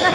Put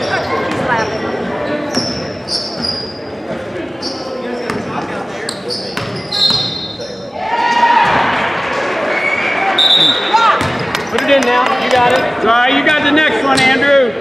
it in now. You got it. All right, you got the next one, Andrew.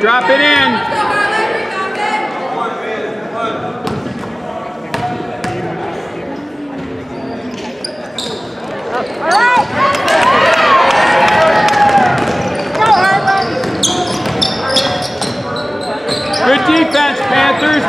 Drop it in.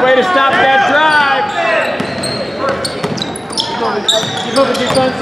Way to stop that drive. Keep moving, defense.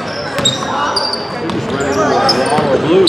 He's running wall of blue.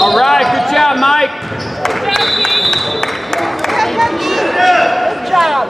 All right, good job, Good job.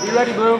Be ready, Blue.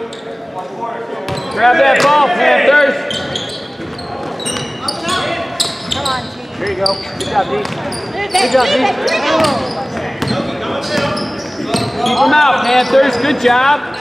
Grab that ball, Panthers. Come on, Here you go. Good job, D. Good job, D. Keep them out, Panthers. Good job.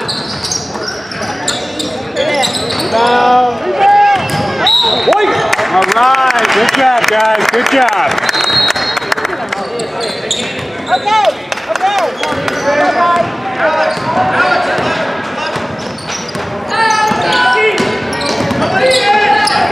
Foul. All right. Good job, guys. Good job. Okay. Okay. Alex,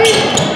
Alex.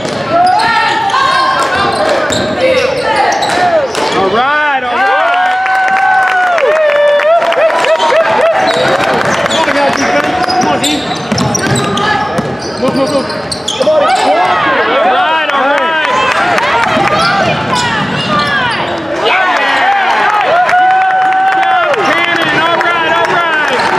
Move, move, move.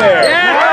there. Yeah.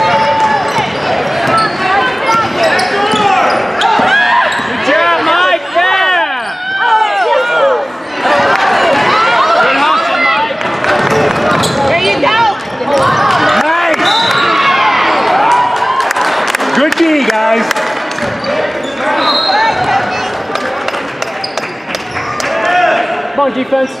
defense.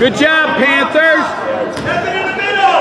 Good job, Panthers. Nothing in the middle.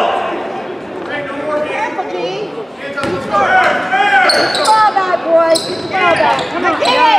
Hey, no more Careful, G. Hands on the floor, go. Get the boys. Get the ball back. Come on. Yeah.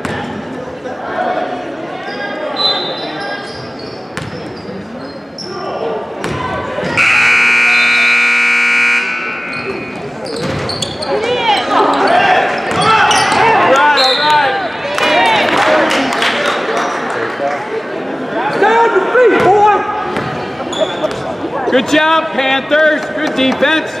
Good job, Panthers. Good defense.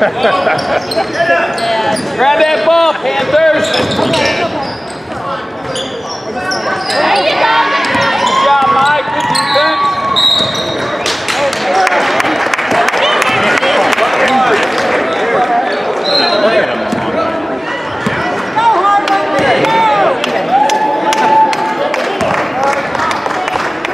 Yeah.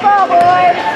ball, boys.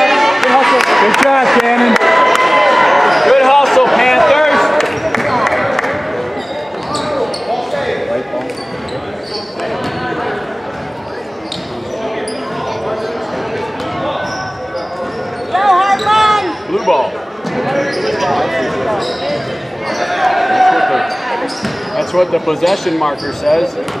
possession marker says.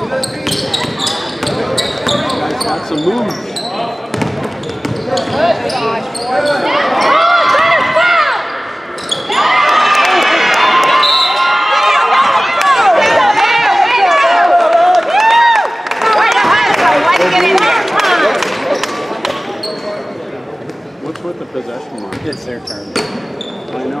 It's their turn. I know,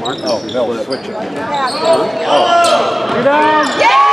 Mark. Oh, they'll switch it. Oh. You're down. Yeah!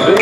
Yeah,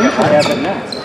we should have it next.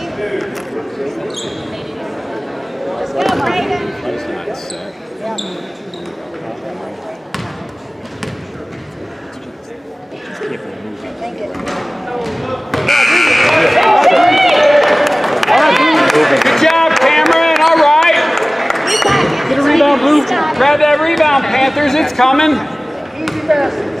coming. Easy passes.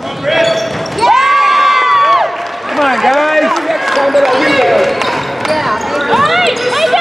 Come on, yeah! Come on, guys. Yeah. All right,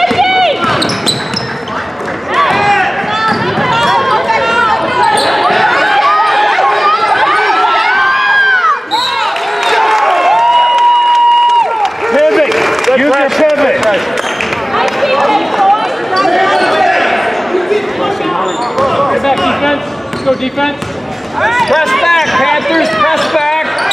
defense. Press back, Panthers, press back.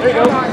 There you go.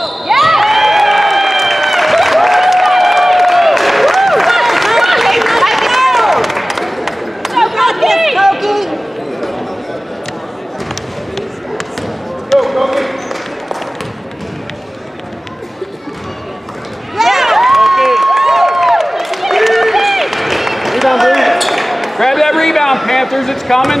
on, Panthers, it's coming.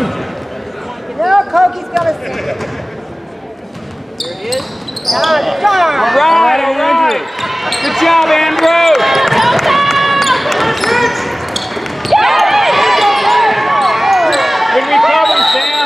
No, Cokie's gonna. see. There it is. God, darn. All right, all right. Good job, Andrew. Good recovery, Sam.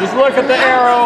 Just look at the arrow.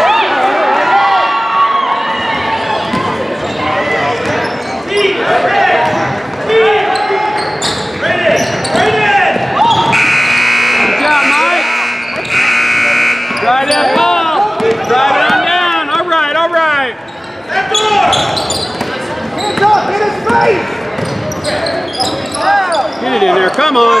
in there. Come on.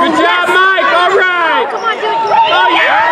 Good job, Mike. All right. Oh, yeah.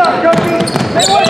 Come on, go, go. Hey,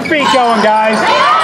your feet going, guys.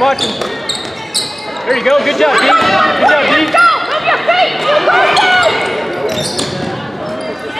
There you go. Good job, D. Good job, D. Go! Move your feet! Go!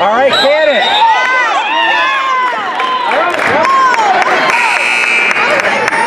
All right, can it.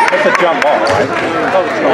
It's a jump ball, right? Oh, it's no,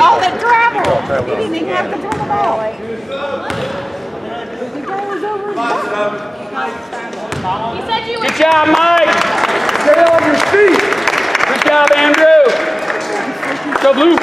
Oh, the gravel! He didn't even have to throw the ball. The was over his Good job, Mike! Stay on your feet! Good job, Andrew. Go blue.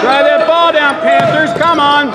Drive that ball down, Panthers. Come on.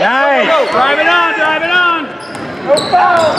Nice. Drive it on, drive it on. No foul.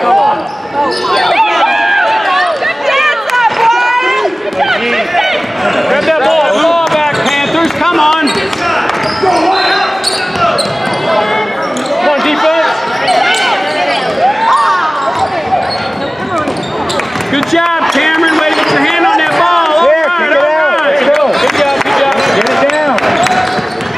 Come on. Grab that ball.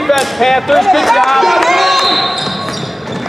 defense, Panthers. Good job.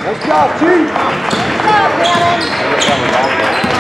Let's Chief. Let's go,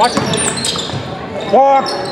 Watch it. Walk.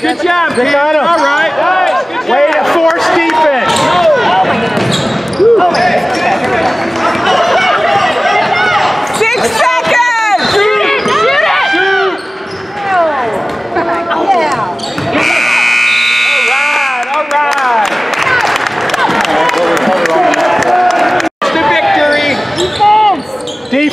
Good job, Good All right.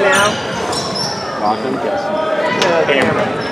camera now? Rock, I'm guessing. No, camera.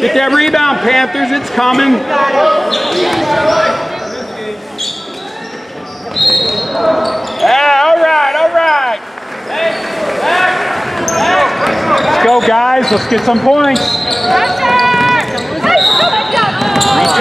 Get that rebound, Panthers. It's coming. go, guys. Let's get some points. Good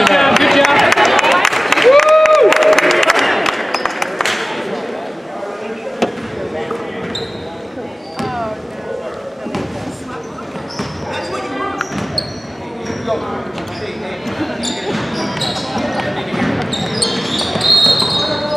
job. Good job.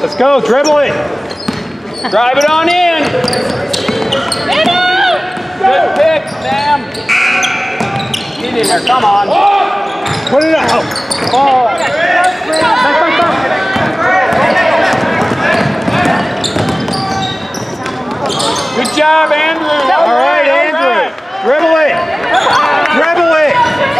Let's go, dribble it. Drive it up. there. Come on. Oh! Put it out. Oh.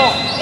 动。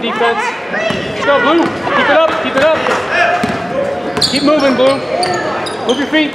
On, defense. Let's go, Blue. Keep it up, keep it up. Keep moving, Blue. Move your feet.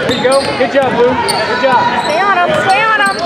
There you go. Good job, Blue. Good job. Stay on him, stay on him.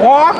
Walk.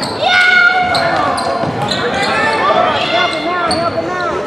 Help him out, help him out.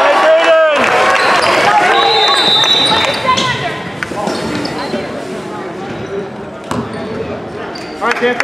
Hey, Brayden. All right,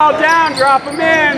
All down, drop them in.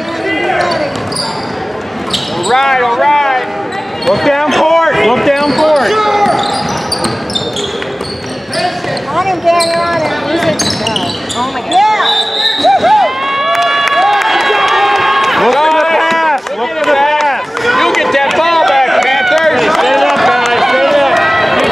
All right, all right. Look down court. Look down court. On him, Daniel, on him. It. Oh, oh my god. Yeah. Woo-hoo. Look for the pass. Look for the pass. You'll get that ball back, Panthers. Stand up, guys. Stand up.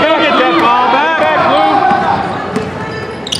You'll get that ball back. Back, Blue.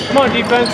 Come on, defense.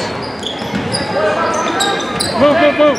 Move, move, move.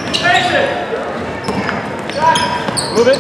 Move it.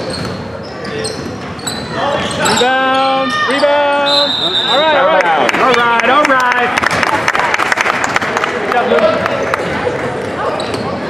Rebound, rebound. All right, all right. All right, all right.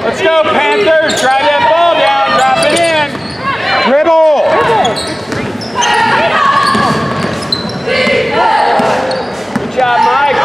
Let's go, Panthers. Drive that ball down. Drop it in. Dribble. Good job, Mike.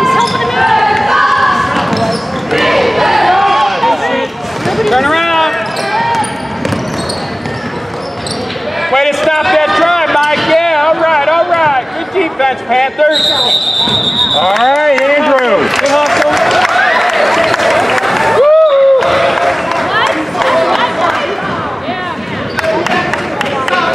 He's helping him out. Turn around. Way to stop that drive, Mike. Yeah, all right, all right. Defense, Panthers. All right, Andrew.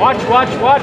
Watch, watch, watch.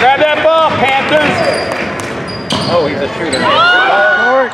Grab that ball, Panthers. Oh, he's a shooter. Court.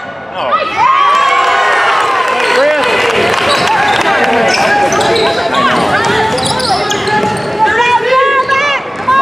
Chris.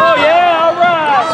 Oh, yeah, all right.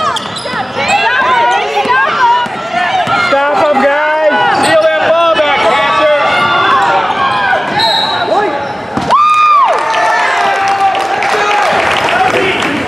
Stop him, guys. Steal that ball back, Panthers.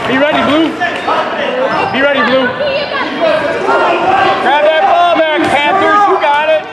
Be ready, Blue. Be ready, Blue. Grab that ball back, Panthers. You got it.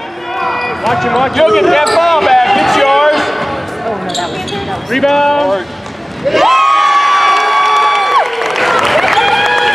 Watch get that ball back. It's yours. Rebound.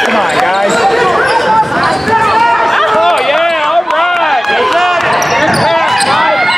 Come on, guys. Oh, yeah, all right. Good job. Good pass, Mike.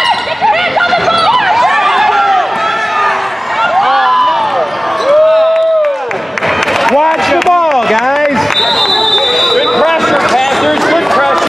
Watch the ball, guys. Good pressure, Panthers. Good pressure.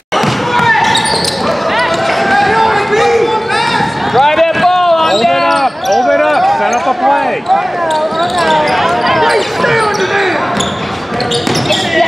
Drive that ball on Hold it down. up. Hold it up. Set up a play.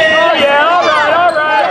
Oh, yeah, all right, all right.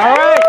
All right.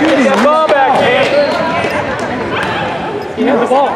Get that ball back, Panthers. He had the ball.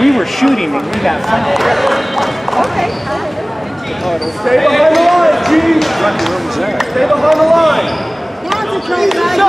We were shooting and we got fouled. Okay. Stay behind the line, G. Stay behind the line. Concentrate, guys.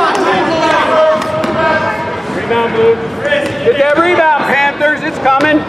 Rebound, Blue. Get that rebound, Panthers. It's coming.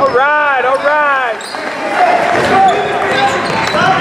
All right, all right.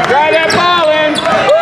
Drive that ball in. Woo!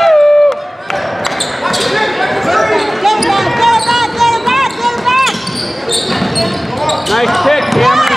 Nice kick, Cameron.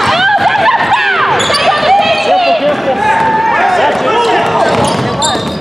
Careful, careful. That's it.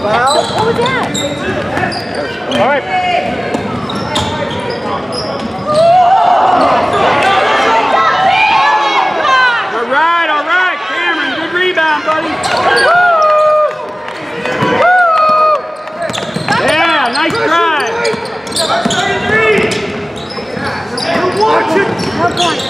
What was that? All right. All right, all right, Cameron. Good rebound, buddy. Yeah, nice drive. No points, no points.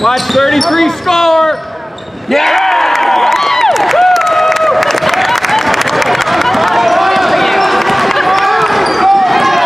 Watch 33 score. Yeah!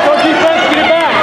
Go defense, get it back.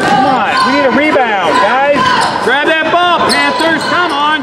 Come on. We need a rebound, guys. Grab that ball, Panthers. Come on.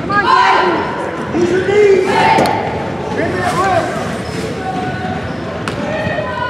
Come on, Daddy. Use your knees. Bring me that wrist.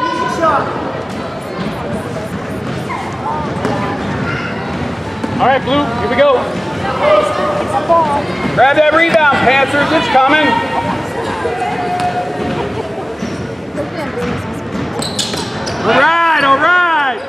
Use your shot. All right, Blue, here we go. Grab that rebound, Panthers. It's coming. All right, all right.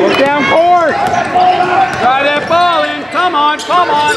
Look down court. Try that ball in. Come on, come on.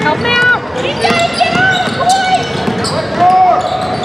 Help me out. Get out, boys. Get